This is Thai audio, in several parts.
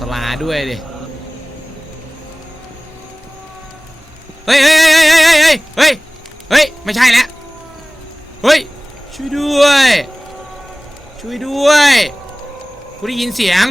สลาด้วยดิเฮ้ยเฮ้ยเฮ้ยเฮ้ยเฮ้ยเฮ้ยเฮ้ยไม่ใช่แล้ว เฮ้ย ช่วยด้วย ช่วยด้วยกูได้ยินเสียง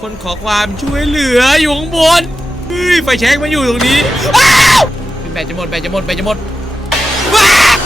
คนขอความช่วยเหลืออยู่ข้างบนเฮ้ยไฟแช็กมาอยู่ตรงนี้อ้าวเป็นแบตจะหมดแบตจะหมดแบตจะหมดว้าว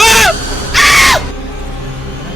อ้าวอ้าว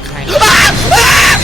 ใครอ้าวอ้าว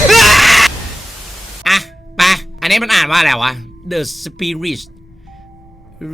อ้าวอะไป อั นนี้มันอ่านว่าอะไรวะ The Spirit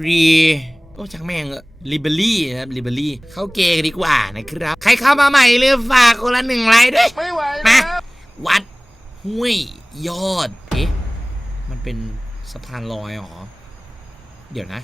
Re โอ้จักแม่งลิเบอรี่นะครับลิเบอรี่เข้าเกย์กันดีกว่านะครับ ใครเข้ามาใหม่เลยฝากคนละหนึ่งไลค์ด้วยไม่ไหวมาแล้ววัดห้วยยอด เอ๊ะ มันเป็นสะพานลอยเหรอ เดี๋ยวนะ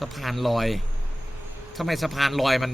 สะพานลอยทำไมสะพานลอยมัน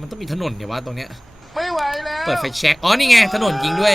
มันต้องมีถนนเดี๋ยววะตรงเนี้ยไม่ไหวแล้วเปิดไฟแช็กอ๋อนี่ไงถนนจริงด้วย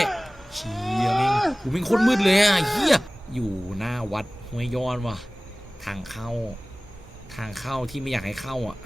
เชี่ยแม่งกูแม่งโคตรมืดเลยอะเฮีย อยู่หน้าวัดห้วยยอดว่ะ ทางเข้า ทางเข้าที่ไม่อยากให้เข้าอะ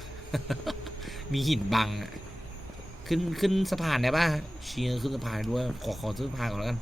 มีหินบังอะ ขึ้นขึ้นสะพานได้ป่ะเชียร์ขึ้นสะพานด้วย ขอขอขึ้นสะพานก่อนแล้วกัน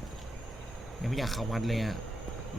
ยังไม่อยากเข้าวัดเลยอะ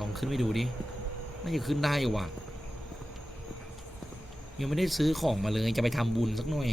ลองขึ้นไปดูดิ น่าจะขึ้นได้อยู่ว่ะ ยังไม่ได้ซื้อของมาเลยจะไปทำบุญสักหน่อย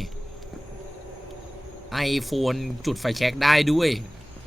iPhone จุดไฟแช็กได้ด้วย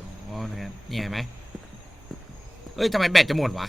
อ๋อนะครับเนี่ยเห็นไหมเอ้ยทำไมแบตจะหมดวะ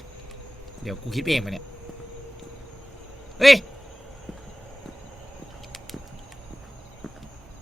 เดี๋ยวกูคิดเองมาเนี่ย เฮ้ย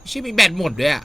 ชื่อมีแบตหมดด้วยอะ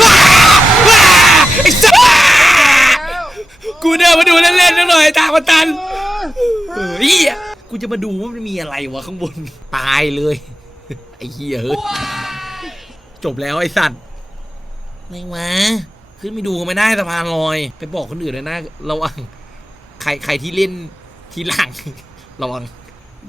ว้าวว้าวไอ้สัสกูเดินมาดูเล่นๆนิดหน่อยตามมาตันเฮ้ยกูจะมาดูว่ามันมีอะไรวะข้างบน ตายเลย ไอ้เหี้ยเฮ้ยจบแล้วไอ้สัตว์ไม่วะขึ้นไปดูกันไม่ได้สะพานลอย ไปบอกคนอื่นเลยนะระวังใค รใครที่เล่นทีหลังระวัง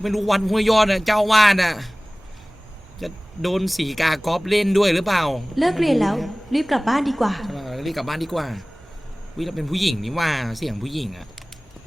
ไม่รู้วันห้วยยอดนะเจ้าว่าน่ะจะโดนสีกากอฟเล่นด้วยหรือเปล่า เลิกเรียนแล้ว รีบกลับบ้านดีกว่าใช่ปะรีบกลับบ้านดีกว่าวิเราเป็นผู้หญิงนี่ว่าเสียงผู้หญิงอะ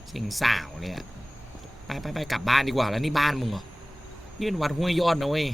เสียงสาวเนี่ยไปไปไปกลับบ้านดีกว่าแล้วนี่บ้านมึงเหรอนี่เป็นวัดห้วยยอดนะเว้ย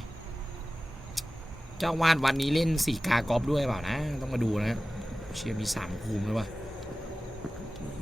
เจ้าวาดวันนี้เล่นสีกากอฟด้วยเปล่านะ ต้องมาดูนะ เชียร์มีสามภูมิเลยว่ะ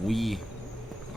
อุ้ย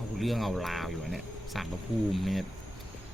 เอาเรื่องเอาราวอยู่เนี่ยสามพระภูมิเนี่ย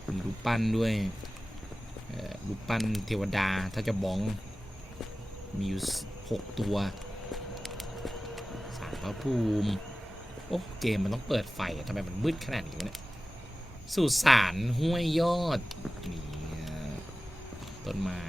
มีรูปปั้นด้วยรูปปั้นเทวดาถ้าจะบ้อง มีอยู่หกตัว สารพระภูมิ โอ้เกมมันต้องเปิดไฟทำไมมันมืดขนาดนี้วะเนี่ยสุสานห้วยยอดนี่ต้นไม้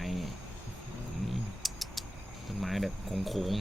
ต้นไม้แบบโค้ง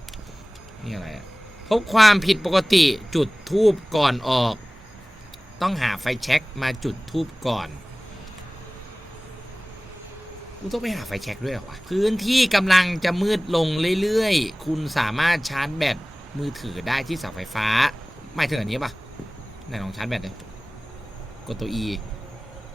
ๆนี่อะไรอะ พบความผิดปกติจุดทูบก่อนออก ต้องหาไฟแช็กมาจุดทูบก่อนกูต้องไปหาไฟแช็กด้วยเหรอวะพื้นที่กำลังจะมืดลงเรื่อยๆ คุณสามารถชาร์จแบตมือถือได้ที่เสาไฟฟ้า ไม่ถึงอันนี้ปะไหนลองชาร์จแบตเลยกดตัว E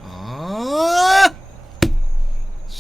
อ๋อ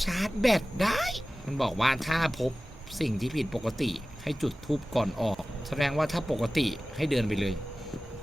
ชาร์จแบตได้ มันบอกว่าถ้าพบสิ่งที่ผิดปกติให้จุดทูบก่อนออก แสดงว่าถ้าปกติให้เดินไปเลย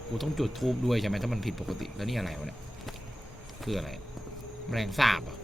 กูต้องจุดทูบด้วยใช่ไหมถ้ามันผิดปกติแล้วนี่อะไรวะเนี่ยคืออะไร แมลงสาบอะ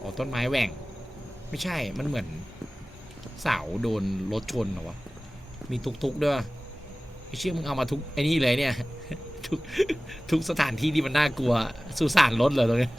อ๋อต้นไม้แหว่ง ไม่ใช่มันเหมือนเสาโดนรถชนเหรอวะมีทุกๆด้วยไอเชื่อมึงเอามาทุกไอ้นี่เลยเนี่ย ทุกทุกสถานที่ที่มันน่ากลัวสุสานรถเหรอตรงนี้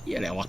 เฮียอะไรวะ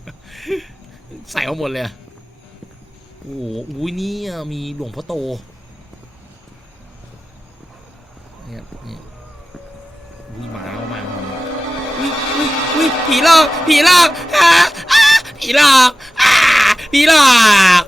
ใส่เอาหมดเลยโอ้โหนี่มีหลวงพ่อโต นี่ยนี่อุ้ยหมาเอามาอุ้ยอุ้ยอุ้ยผีหลอกผีหลอกอ่าอ่าผีหลอกอ่าผีหลอก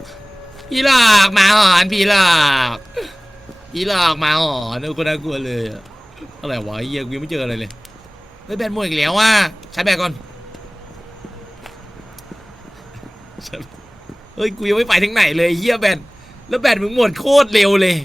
ผีหลอกหมาหอนผีหลอกผีหลอกหมาหอนโอ้คนน่ากลัวเลยอะอะไรวะเฮียกูยังไม่เจออะไรเลยเฮ้ยแบตหมดอีกแล้วว่ะใช้แบตก่อนเฮ้ยกูยังไม่ไปถึงไหนเลยเฮียแบตแล้วแบตมึงหมดโคตรเร็วเลย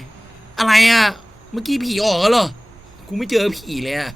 อะไรอะ เมื่อกี้ผีออกแล้วเหรอ กูไม่เจอผีเลยอะ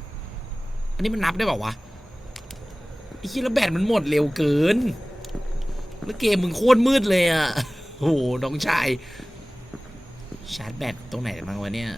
อันนี้มันนับได้เปล่าวะไอ้เฮียแล้วแบตมันหมดเร็วเกิน แล้วเกมมึงโคตรมืดเลยอะโอ้โห น้องชาย ชาร์จแบตตรงไหนบ้างวะเนี่ย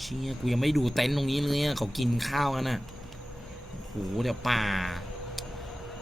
เชี่ย กูยังไม่ดูเต็นท์ตรงนี้เลยอะเขากินข้าวกันอะโอ้โห เดี๋ยวป่า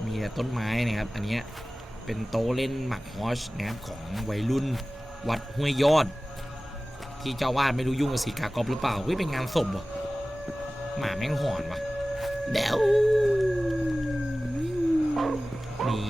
มีแต่ต้นไม้นะครับ อันเนี้ยเป็นโต๊ะเล่นหมากฮอชนะครับของวัยรุ่นวัดห้วยยอด ที่เจ้าวาดไม่รู้ยุ่งกับสีกากอบหรือเปล่าเฮ้ยเป็นงานศพเหรอหมาแม่งหอนวะเดวนี่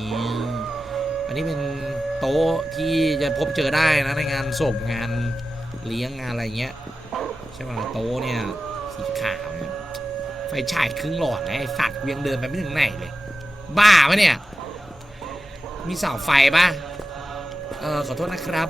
อันนี้เป็นโต๊ะที่จะพบเจอได้นะในงานศพงานเลี้ยงงานอะไรเงี้ยใช่ไหมโต๊ะเนี่ยสีขาวเนี่ยไฟฉายครึ่งหลอดนะไอสัตว์กูยังเดินไปไม่ถึงไหนเลย บ้าปะเนี่ย มีเสาไฟป่ะเออขอโทษนะครับ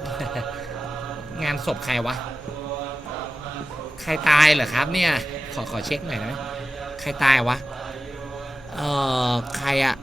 งานศพใครวะ ใครตายเหรอครับเนี่ย ขอขอเช็คหน่อยไหมใครตายวะ เอ่อ ใครอะ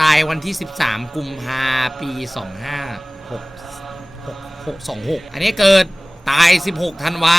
ตายวันที่ 13 กุมภาปี 25 6 6 2 6 อันนี้เกิดตาย 16 ธันวา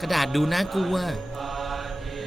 กระดาษดูน่ากลัว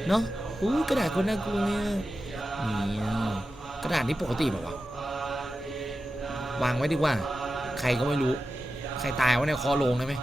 เนาะอู้กระดาษก็น่ากลัวเนี่ยนี่กระดาษนี่ปกติแบบวะวางไว้ดีกว่า ใครก็ไม่รู้ ใครตายวะเนี่ยคอลงได้ไหม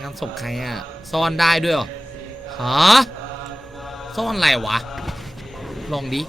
งานศพใครอะ ซ่อนได้ด้วยหรอฮะซ่อนอะไรวะ ลองดิ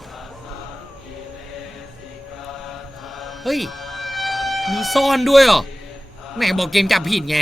เฮ้ย มีซ่อนด้วยหรอไหนบอกเกมจับผิดไง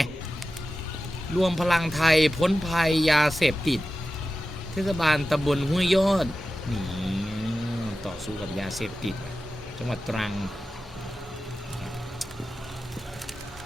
รวมพลังไทยพ้นภัยยาเสพติด เทศบาลตำบลห้วยยอดนี่ต่อสู้กับยาเสพติด จังหวัดตรัง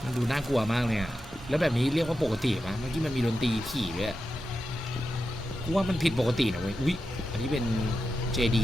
มันดูน่ากลัวมากเลยอะแล้วแบบนี้เรียกว่าปกติปะเมื่อกี้มันมีดนตรีขี่ด้วยกูว่ามันผิดปกตินะเว้ย อุ๊ยอันนี้เป็น JD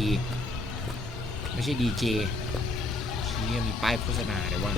ไม่ใช่ DJ ชี้ยมีป้ายโฆษณาเลยว่า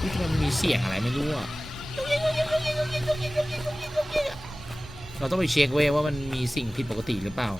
อุ๊ยทำไมมันมีเสียงอะไรไม่รู้อะเราต้องไปเช็คเว้ยว่ามันมีสิ่งผิดปกติหรือเปล่า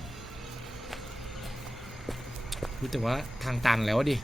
รู้แต่ว่าทางตันแล้วดิ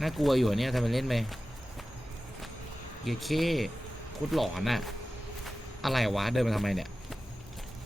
น่ากลัวอยู่เนี่ยทำไมเล่นไป เยเคโคตรหลอนอะอะไรวะ เดินมาทำไมเนี่ย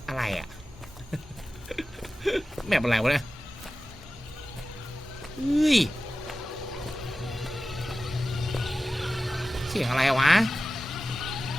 อะไรอะแมปอะไรวะเนี่ยเฮ้ยเสียงอะไรวะ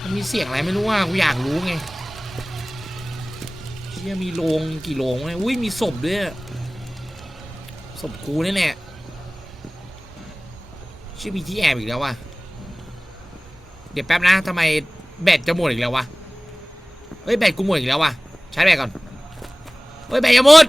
มันมีเสียงอะไรไม่รู้อะกูอยากรู้ไงเชี่ยมีโรงกี่โรงวะเนี่ยอุ้ยมีศพด้วยศพกูนี่แหละชื่อมีที่แอบอีกแล้ววะ ดี๋ยวแป๊บนะทำไมแบตจะหมดอีกแล้ววะเฮ้ยแบตกูหมดอีกแล้ววะใช้แบตก่อนเฮ้ยแบตจะหมด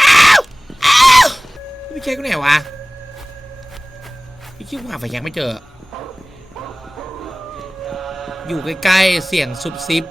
อ้าวอ้าวพี่เช็คกูไหนวะพี่คิดว่าหาไฟแช็กไม่เจอ อยู่ใกล้ๆเสียงซุบซิบ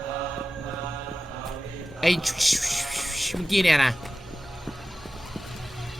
ไอ้เมื่อกี้เนี่ยนะ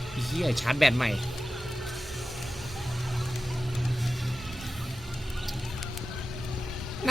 ไอ้เฮียชาร์จแบตใหม่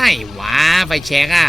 ไหนวะไฟแช็กอะ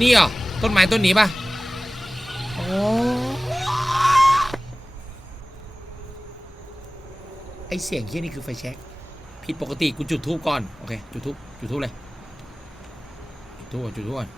นี่เหรอต้นไม้ต้นนี้ปะโอ้ไอเสียงเฮียนี่คือไฟแช็กผิดปกติกูจุดทูบก่อน โอเค จุดทูบจุดทูบเลย จุดทูบก่อนจุดทูบก่อน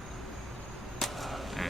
อะ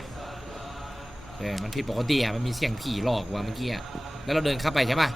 โอมันผิดปกติอะ มันมีเสียงผีหลอกว่ะเมื่อกี้อะ แล้วเราเดินเข้าไปใช่ปะ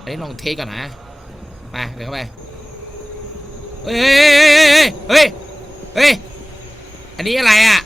อันนี้ลองเทสก่อนนะ ไป เดินเข้าไป เฮ้ยเฮ้ยเฮ้ยเฮ้ย อันนี้อะไรอะ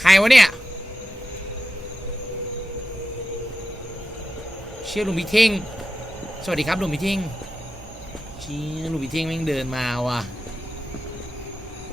ใครวะเนี่ย เชื่อลุงพิท่งสวัสดีครับลุงพิท่งเชี้ลุงพิท่งแม่งเดินมาว่ะ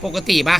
ปกติปะ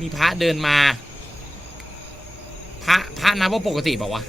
มีพระเดินมา พระพระนับว่าปกติเปล่าวะ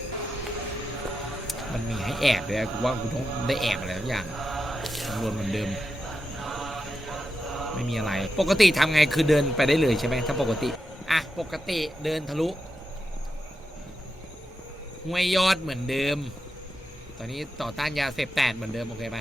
มันมีให้แอบเลยกูว่ากูต้องได้แอบอะไรทุกอย่างตำรวจเหมือนเดิม ไม่มีอะไร ปกติทำไงคือเดินไปได้เลยใช่ไหมถ้าปกติ อะ ปกติเดินทะลุห้วยยอดเหมือนเดิม ตอนนี้ต่อต้านยาเสพติดเหมือนเดิมโอเคไหม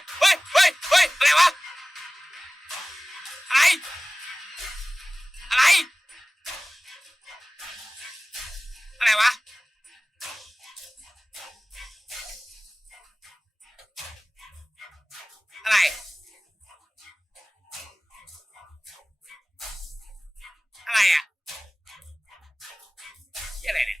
อะไรเนี่ย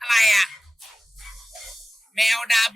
อะไรอะแมวดำ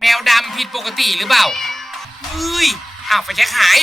แมวดำผิดปกติหรือเปล่าเฮ้ยอ้าวไฟแช็กหาย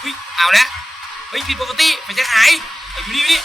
เฮ้ยเอาละเฮ้ยผิดปกติไฟแช็กหายอยู่นี่นี่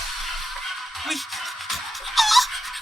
อุ้ยอ๋อ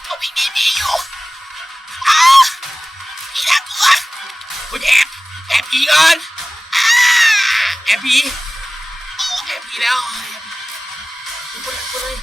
เขาวิ่งหนีผีอยู่อ้าผีน่ากลัวคุณแอบแอบผีก่อนแอบผีแอบผีแล้วแอบผีคนน่ากลัวเลย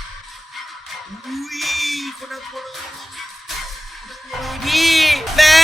พี่แน่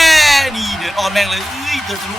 นี่เดินออนแม่งเลยเอ้ยเดินทะลุ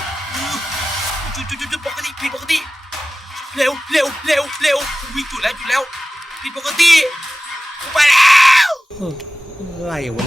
จุดจุดจุดปกติผิดปกติ เร็วเร็วเร็วเร็ววิ่งจุดแล้วจุดแล้วผิดปกติไปแล้วอะไรวะ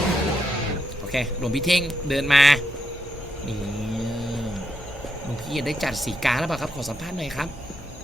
โอเคหลวงพี่เท่งเดินมานี่หลวงพี่ได้จัดสีกาแล้วเปล่าครับขอสัมภาษณ์หน่อยครับ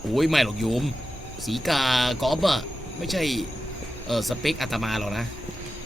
โอ้ยไม่หรอกโยม สีกากอล์ฟอะไม่ใช่เออสเปคอาตมาหรอกนะ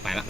ไปละ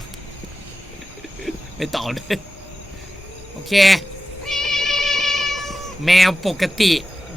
ไม่ต่อเลยโอเค แมวปกติ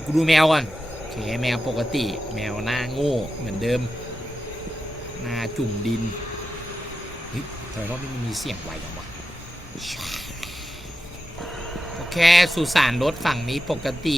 กูดูแมวก่อน โอเค แมวปกติ แมวหน้าโง่เหมือนเดิม หน้าจุ่มดินเฮ้ยทำไมรอบนี้มันมีเสียงไวจังวะโอเค สุสานรถฝั่งนี้ปกติ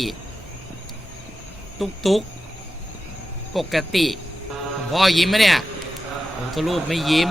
ตุกตุกปกติพ่อยิ้มไหมเนี่ย ผมทรูปไม่ยิ้ม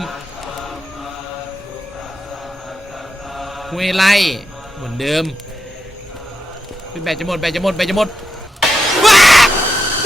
ห้วยไล่เหมือนเดิมเป็นแบตจะหมดแบตจะหมดแบตจะหมดว้า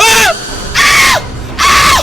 อ้าวอ้าวอ้าว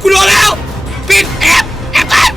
กูโดนแล้วปิดแอบแอบกัน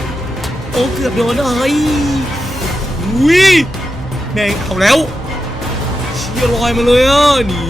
โอ้เกือบโดนเลยอุ้ยแม่งเอาแล้วเชี่ยลอยมาเลยอะนี่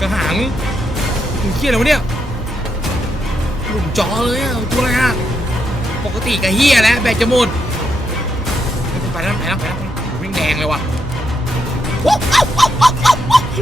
กระหังมึงเชี่ยอะไรวะเนี่ยหลุมจอเลยอะตัวอะไรอะปกติกับเฮียแล้วแบตจะหมด แล้ววิ่งแดงเลยว่ะ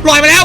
ลอยมาแล้ว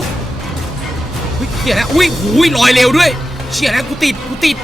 เชี่ยแล้วอุ้ยหูยลอยเร็วด้วย เชี่ยแล้วกูติดกูติด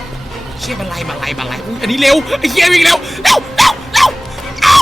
เชี่ยบันไลบันไลบันไลอุ้ยอันนี้เร็วไอ้เชี่ยวิ่งเร็วเร็วเร็วเร็วเอ้า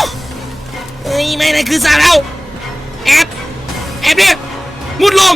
เฮ้ยไม่นะคือซาแล้วแอบแอบดิมุดลง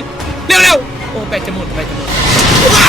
เร็วเร็วโอ้แบตจะหมดแบตจะหมดว้า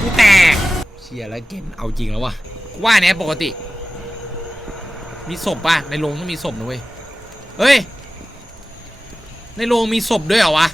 กูแตกเชี่ยแล้วเกมเอาจริงแล้ววะว่าเนี่ยปกติ มีศพป่ะ ในโรงต้องมีศพนะเว้ย เฮ้ย ในโรงมีศพด้วยเหรอวะ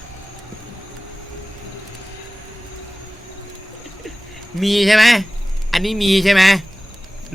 มีใช่ไหม อันนี้มีใช่ไหม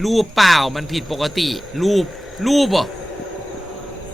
รูปเปล่ามันผิดปกติ รูป รูปเหรอ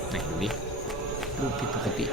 ไหนดูดิ รูปผิดปกติ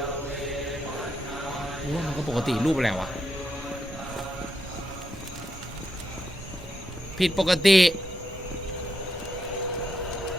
โอ้มันก็ปกติรูปอะไรวะ ผิดปกติ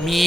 มี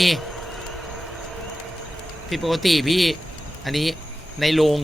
ผิดปกติพี่ อันนี้ในโรง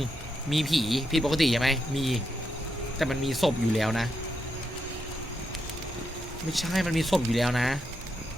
มีผีผิดปกติใช่ไหมมี แต่มันมีศพอยู่แล้วนะ ไม่ใช่มันมีศพอยู่แล้วนะ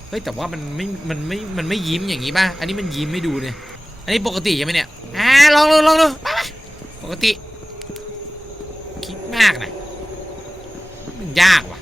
เฮ้ยแต่ว่ามันไม่ มันไม่ มันไม่ยิ้มอย่างนี้ป่ะ อันนี้มันยิ้มไม่ดูเนี่ย อันนี้ปกติใช่ไหมเนี่ย อ่าลองลองลองดูปไปปกติ คิดมากนะมันยากว่ะ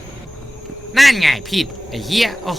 นั่นไงผิดไอ้เหี้ย โอ้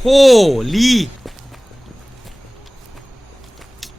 โหลี่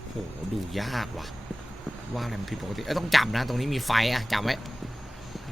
โหดูยากว่ะ ว่าอะไรมันผิดปกติ เอ้ยต้องจำนะ ตรงนี้มีไฟอะจำไว้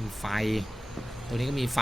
มีไฟ ตรงนี้ก็มีไฟ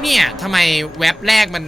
เนี่ยทำไมเว็บแรกมัน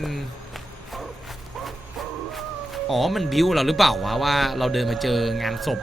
อ๋อ มันบิวเราหรือเปล่าวะว่าเราเดินมาเจองานศพ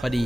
พอดี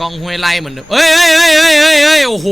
กล้องห้วยไล่เหมือนเดิมเอ้ยเอ้ยเอ้ยเอ้ยเอ้ยเอ้ยโอ้โห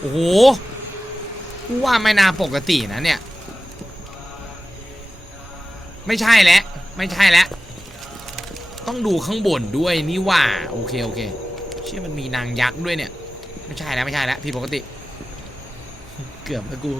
โอ้โหกูว่าไม่น่าปกตินะเนี่ย ไม่ใช่แล้วไม่ใช่แล้วต้องดูข้างบนด้วยนี่ว่า โอเคโอเคเชื่อมันมีนางยักษ์ด้วยเนี่ย ไม่ใช่แล้วไม่ใช่แล้วผิดปกติ เกือบแล้วกู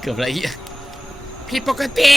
เกือบอะไรอีกผิดปกติ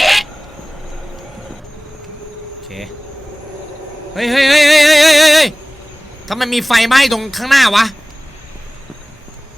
โอเค เฮ้ยเฮ้ยเฮ้ยเฮ้ยเฮ้ยเฮ้ยเฮ้ยทำไมมีไฟไหม้ตรงข้างหน้าวะ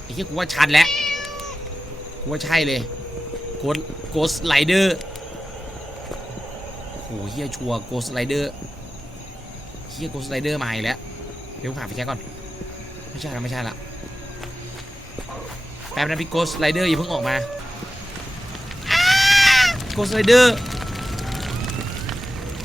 ไอ้เหี้ยกูว่าชัดแล้วกูว่าใช่เลยโกดโกสไลเดอร์โหเฮียชัวโกสไลเดอร์เฮียโกสไลเดอร์มาอีกแล้วเดี๋ยวหาไฟแช็กก่อนไม่ใช่ละไม่ใช่ละแป๊บนะพี่โกสไลเดอร์อย่าเพิ่งออกมาโกสไลเดอร์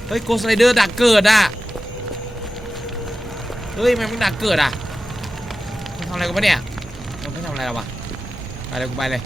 เฮ้ยโกสไลเดอร์ดักเกิดอะ เฮ้ยมันมึงดักเกิดอะมันทำอะไรกันปะเนี่ยมันไม่ทำอะไรหรอวะไปเลยกูไปเลย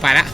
ไปละ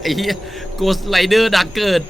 ไอ้เหี้ยโกสไลเดอร์ดักเกิด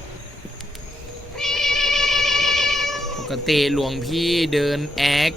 ปกติหลวงพี่เดินแอค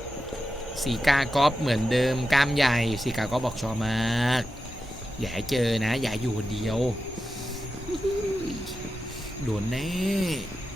สีกากอฟเหมือนเดิมกล้ามใหญ่สีกากอฟบอกชอบมาก อย่าให้เจอนะ อย่าอยู่คนเดียว โดนแน่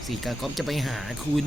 สีกากอฟจะไปหาคุณ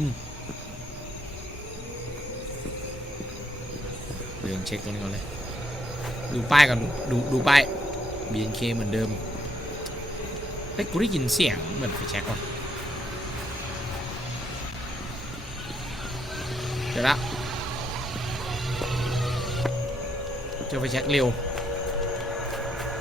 เดินเช็คตรงนี้ก่อนเลย ดูป้ายก่อนดูดูดป้าย BNK เหมือนเดิมเฮ้ยกูได้ยินเสียงเหมือนไฟแช็กว่ะเจอละเจอไฟแช็กเร็ว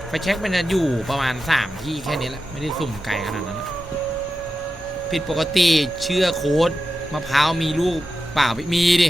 ไฟแช็กมันจะอยู่ประมาณสามที่แค่นี้แหละ ไม่ได้สุ่มไกลขนาดนั้นนะ ผิดปกติเชื่อโค้ดมะพร้าวมีลูกเปล่าไม่มีดิ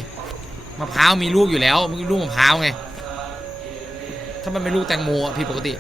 มะพร้าวมีลูกอยู่แล้วมันลูกมะพร้าวไงถ้ามันเป็นลูกแตงโมผิดปกติ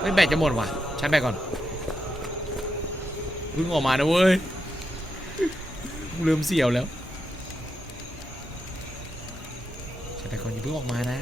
ไม่แบตจะหมดว่ะชาร์จแบตก่อนเพิ่งออกมานะเว้ยลืมเสี่ยวแล้วชาร์จแบตก่อนอย่าเพิ่งออกมานะ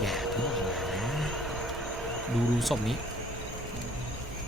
อย่าเพิ่งออกมานะดูดูศพนี้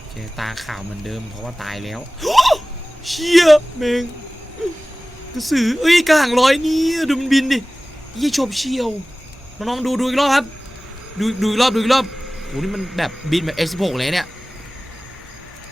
เจตาขาวเหมือนเดิม เพราะว่าตายแล้วเชี่ยแมงกระสือเอ้ยกระหังร้อยนี่ดูมันบินดิยี่ชบเชียวมาลองดูดูอีกรอบครับ ดูดูอีกรอบดูอีกรอบโอ้นี่มันแบบบินแบบ S16 เลยเนี่ย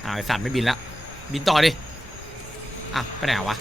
อ้าวไอสัตว์ไม่บินละบินต่อดิอะไปไหนวะ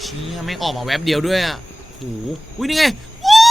เชี่ยไม่งออกมาแวบเดียวด้วยอะโอ้โหอุ้ยนี่ไงว้า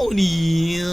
วเนี่ย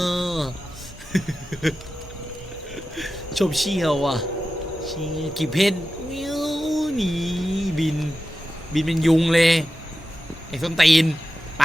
ชบเชียวอะเชี่ยกี่เพนวิวนี่บิน บินเป็นยุงเลยไอ้ส้นตีน ไป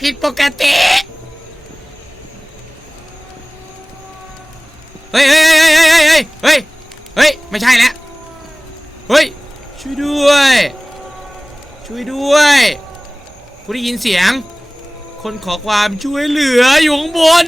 ผิดปกติ เฮ้ยเฮ้ยเฮ้ยเฮ้ยเฮ้ยเฮ้ยเฮ้ยไม่ใช่แล้ว เฮ้ย ช่วยด้วย ช่วยด้วยกูได้ยินเสียง คนขอความช่วยเหลืออยู่ข้างบน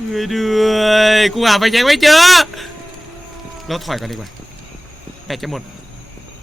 ช่วยด้วยกูหาไฟแช็กไม่เจอ เราถอยก่อนดีกว่าแบตจะหมด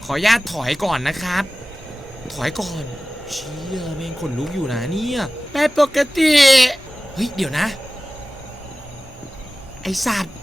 ขออนุญาตถอยก่อนนะครับ ถอยก่อนเชี่ยแม่งขนลุกอยู่นะเนี่ยแม่ปกติ เฮ้ย เดี๋ยวนะ ไอสัตว์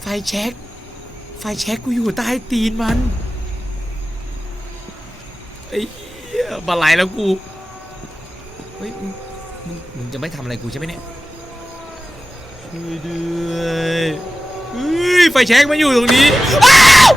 ไฟแช็กไฟแช็กกูอยู่ใต้ตีนมันไอ้เหี้ยบาไหลแล้วกู เฮ้ย มึง มึง มึงจะไม่ทำอะไรกูใช่ไหมเนี่ย ช่วยด้วยเฮ้ยไฟแช็กมันอยู่ตรงนี้อ้าว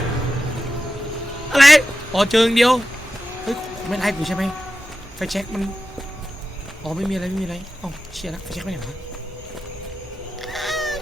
อะไรอ๋อเจออย่างเดียวเฮ้ยไม่ไล่กูใช่ไหมไฟแช็กมันอ๋อไม่มีอะไรไม่มีอะไรอ๋อเชียร์ละไฟแช็กไปไหนวะ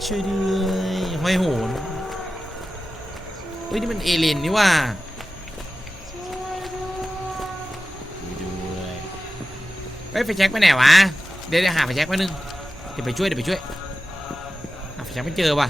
ช่วยด้วยห้อยโหนเฮ้ยนี่มันเอเลนนี่ว่าช่วยด้วยเฮ้ยไฟแช็กไปไหนวะเดี๋ยวเดี๋ยวหาไฟแช็กมานึงเดี๋ยวไปช่วยเดี๋ยวไปช่วย หาไฟแช็กไม่เจอว่ะ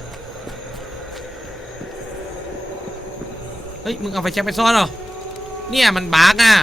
เฮ้ย มึงเอาไฟแช็กไปซ่อนเหรอ เนี่ยมันบั๊กอะ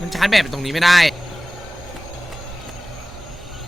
มันชาร์จแบตไปตรงนี้ไม่ได้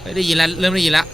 เฮ้ยได้ยินแล้ว เริ่มได้ยินแล้ว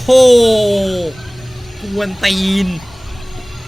โหกวนตีน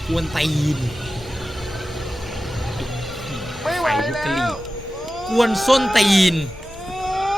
กวนตีนไม่ไหวไฟลุกแล้กะลีวกวนส้นตีน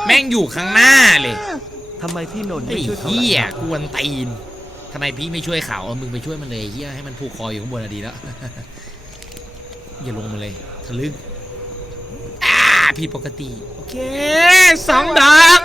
แม่งอยู่ข้างหน้าเลยทำไมพี่นนท์ไอ้ไม่ช่วยเขาเหี้ยล่ะกวนตีนทำไมพี่ไม่ช่วยเขาเอามึงไปช่วยมันเลยเหี้ยให้มันผูกคออยู่ข้างบนอะดีแล้ว อย่าลงมาเลยทะลึ่งอ่าผิดปกติ โอเคสองดอก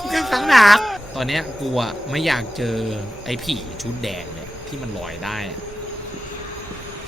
กูแค่สองดอกตอนเนี้ยกูอะไม่อยากเจอไอ้ผีชุดแดงเนี่ยที่มันลอยได้อะ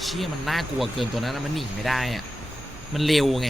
เชี่ยมันน่ากลัวเกินตัวนั้นนะมันหนีไม่ได้อะมันเร็วไง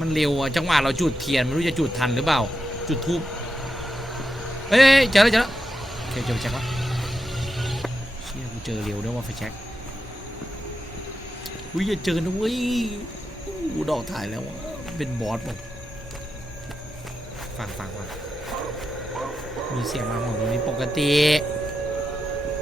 มันเร็วอะจังหวะเราจุดเทียนไม่รู้จะจุดทันหรือเปล่า จุดทูบเฮ้ยเจอแล้วเจอแล้วโอเคเจอไฟแช็กวะเชี่ยกูเจอเร็วด้วยว่าไฟแช็กอุ้ยอย่าเจอนะเว้ยกูดอกถ่ายแล้วอะเป็นบอสผมฟังฟังฟังมีเสียงหมาหอนตรงนี้ปกติ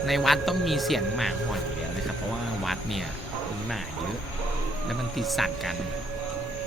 ในวัดต้องมีเสียงหมาหอนอยู่แล้วนะครับ เพราะว่าวัดเนี่ยมีหมาเยอะ แล้วมันติดสัตว์กัน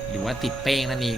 หรือว่าติดเป้งนั่นเอง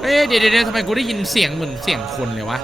เอ้ยเดี๋ยวเดี๋ยวทำไมกูได้ยินเสียงเหมือนเสียงคนเลยวะ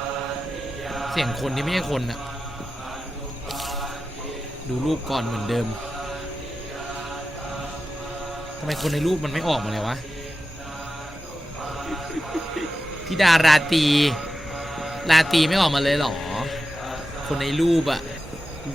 เสียงคนที่ไม่ใช่คนอะดูรูปก่อนเหมือนเดิมทำไมคนในรูปมันไม่ออกมาเลยวะพี่ดาราตีราตีไม่ออกมาเลยเหรอ คนในรูปอะ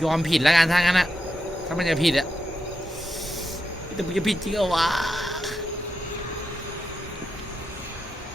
ยอมผิดแล้วกันถ้างั้นอะถ้ามันจะผิดอะ แต่มันจะผิดจริงเหรอวะ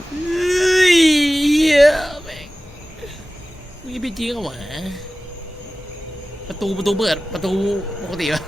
เฮ้ยเหี้ยแม่งมันจะผิดจริงเหรอวะประตูประตูเปิดประตูปกติวะ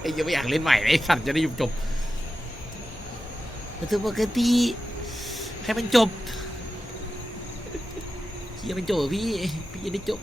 ไอ้ยังไม่อยากเล่นใหม่นะไอ้สัตว์จะได้จบจบประตูปกติให้มันจบเฮียมันจบพี่พี่จะได้จบ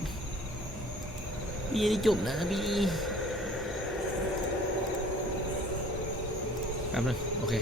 พี่จะได้จบนะพี่ แป๊บนึงโอเค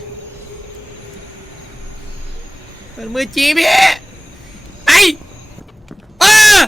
เป็นมือจีพี่ไอเออ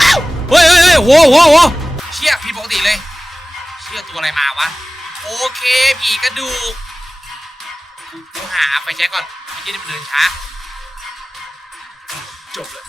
เอ้าเฮ้ยเฮ้ยเฮ้ยโหโหโหเชี่ยผิดปกติเลย เชื่อตัวอะไรมาวะ โอเคผีกระดูกกูกูหาไปแช็กก่อนไอ้เหี้ยนี่มันเดินช้า จบเลย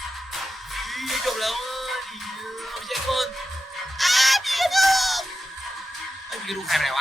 เฮ้ยจบแล้วเว้ยเอาไปแช็กก่อนอ้าผีกระดูกไอ้ยผีกระดูกหายไปไหนวะ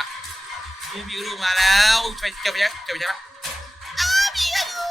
เฮ้ยผีกระดูกมาแล้วไปเจอไปยังเจอไปยังอ้าผีกระดูก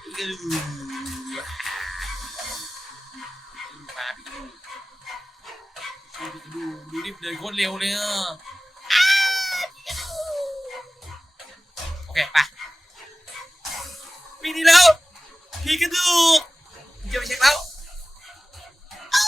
ผีกระดูกผีกระดูกมาผีกระดูกดูดูดิเดินโคตรเร็วเลยอะโอเคไปปีนี้แล้วพี่กระดูกจะไปเช็คแล้วเอ้า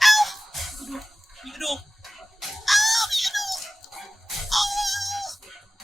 เอ้าพี่กระดูก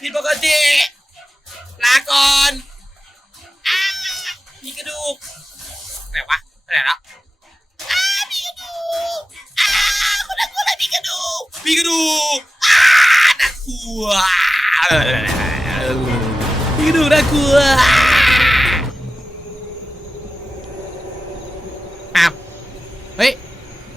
ผิดปกติ ลาก่อนอ้าพี่กระดูกไหนวะไปไหนแล้วคนน่ากลัวอะไรพี่กระดูกพี่กระดูกอ้าน่ากลัวพี่กระดูกน่ากลัวอ้าวเฮ้ย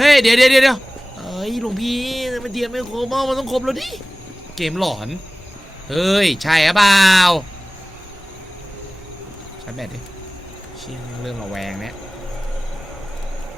เฮ้ยเดี๋ยวเดี๋ยวเดี๋ยวเฮ้ยหลวงพี่ มันเดียนไม่โครบอะมันต้องครบแล้วดิ เกมหลอน เฮ้ย ใช่หรือเปล่าชาร์จแบตดิเชี่ยเรื่องระแวงเนี่ย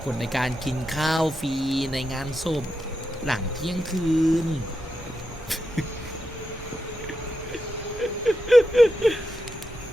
กฎในการกินข้าวฟรีในงานศพหลังเที่ยงคืน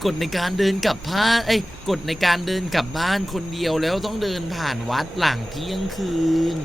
กฎในการเดินกลับบ้านเอ้ยกฎในการเดินกลับบ้านคนเดียวแล้วต้องเดินผ่านวัดหลังเที่ยงคืน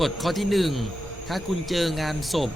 กฎข้อที่หนึ่งถ้าคุณเจองานศพ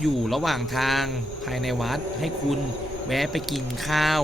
อยู่ระหว่างทางภายในวัดให้คุณแวะไปกินข้าว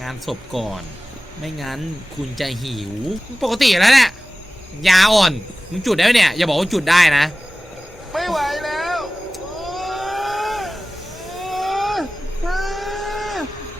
งานศพก่อน ไม่งั้นคุณจะหิว ปกติแล้วเนี่ยยาอ่อนมึงจุดได้ไหมเนี่ย อย่าบอกว่าจุดได้นะ ไม่ไหวแล้วโอ๊ยโอ๊ย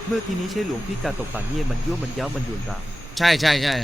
เมื่อกี้นี้ใช่หลวงพี่การตกปากเงียบมันยั่วมันเย้ามันยวนรามใช่ใช่ใช่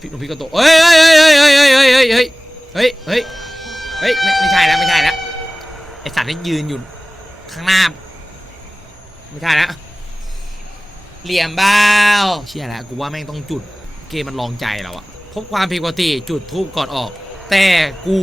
พี่หลวงพี่ก็โตเฮ้ยเฮ้ยเฮ้ยเฮ้ยเฮ้ยเฮ้ยเฮ้ยเฮ้ยเฮ้ยเฮ้ย เฮ้ยไม่ไม่ใช่แล้วไม่ใช่แล้วไอสัตว์ที่ยืนอยู่ข้างหน้า ไม่ใช่แล้วเหลี่ยมบ้าวเชี่ยแล้วกูว่าแม่งต้องจุดเกมมันลองใจเราอะพบความผิดปกติจุดทูบก่อนออก แต่กู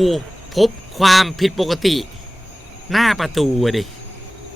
พบความผิดปกติ หน้าประตูอะดิ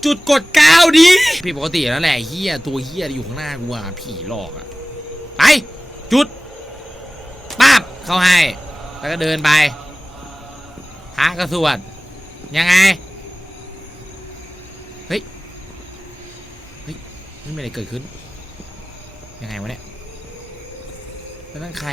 จุดกดก้าวดิผิดปกติแล้วแหละเฮียตัวเฮียอยู่ข้างหน้ากูอะผีหลอกอะไปจุดป้าบเข้าให้ แล้วก็เดินไป พระก็สวด ยังไง เฮ้ย เฮ้ยนี่ไม่อะไรเกิดขึ้น ยังไงวะเนี่ยแล้วนั่นใคร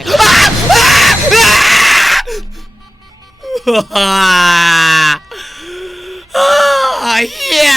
เฮีย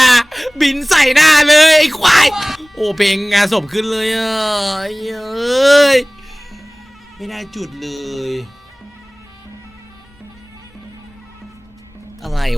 บินใส่หน้าเลยไอ้ควาย โอ้เพลงงานศพขึ้นเลยอะเอ้ย ไม่น่าจุดเลย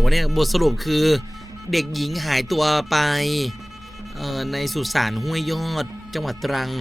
วะเนี่ย บทสรุปคือเด็กหญิงหายตัวไปในสุสานห้วยยอดจังหวัดตรัง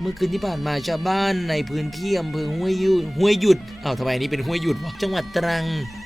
เมื่อคืนที่ผ่านมาชาวบ้านในพื้นที่อำเภอห้วยยุห้วยหยุดอ้าวทำไมอันนี้เป็นห้วยหยุดวะจังหวัดตรัง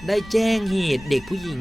ได้แจ้งเหตุเด็กผู้หญิง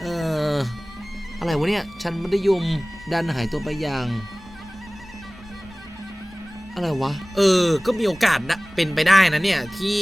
เอ่ออะไรวะเนี่ยชั้นมัธยมดันหายตัวไปอย่างอะไรวะ เออ ก็มีโอกาสนะเป็นไปได้นะเนี่ย ที่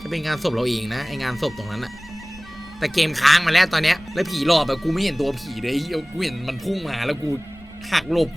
จะเป็นงานศพเราเองนะไองานศพตรงนั้นอะ แต่เกมค้างมาแล้วตอนเนี้ยแล้วผีหลอกแบบกูไม่เห็นตัวผีเลยกูเห็นมันพุ่งมาแล้วกูหักหลบ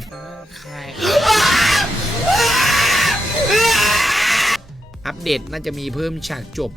ใครอัปเดตน่าจะมีเพิ่มฉากจบ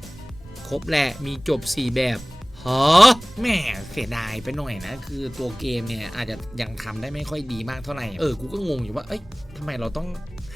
ครบแหละมีจบ 4 แบบฮะแม่เสียดายไปหน่อยนะ คือตัวเกมเนี่ยอาจจะยังทำได้ไม่ค่อยดีมากเท่าไหร่ เออ กูก็งงอยู่ว่า เอ้ยทำไมเราต้อง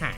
หา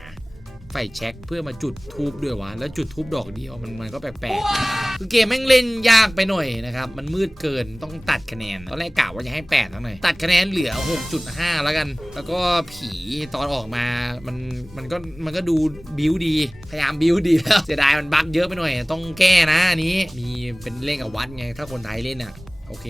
ไฟแช็กเพื่อมาจุดทูบด้วยวะ แล้วจุดทูบดอกเดียวมันมันก็แปลกๆคือเกมแม่งเล่นยากไปหน่อยนะครับ มันมืดเกินต้องตัดคะแนนตอนแรกกะว่าจะให้8แล้วหน่อยตัดคะแนนเหลือ 6.5 แล้วกัน แล้วก็ผีตอนออกมามันมันก็มันก็ดูบิวดีพยายามบิวดีแล้วเสียดายมันบั๊กเยอะไปหน่อย ต้องแก้นะอันนี้มีเป็นเล่นกับวัดไงถ้าคนไทยเล่นอะโอเค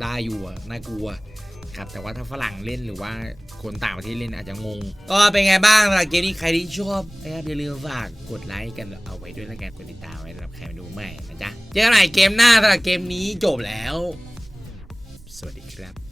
ได้อยู่อะน่ากลัว ครับ แต่ว่าถ้าฝรั่งเล่นหรือว่าคนต่างประเทศเล่นอาจจะงงก็เป็นไงบ้างสำหรับเกมนี้ใครที่ชอบนะครับอย่าลืมฝากกดไลค์กันเอาไว้ด้วยแล้วกันกดติดตามไว้สำหรับใครมาดูใหม่นะจ๊ะเจอกันใหม่เกมหน้าสำหรับเกมนี้จบแล้ว สวัสดีครับ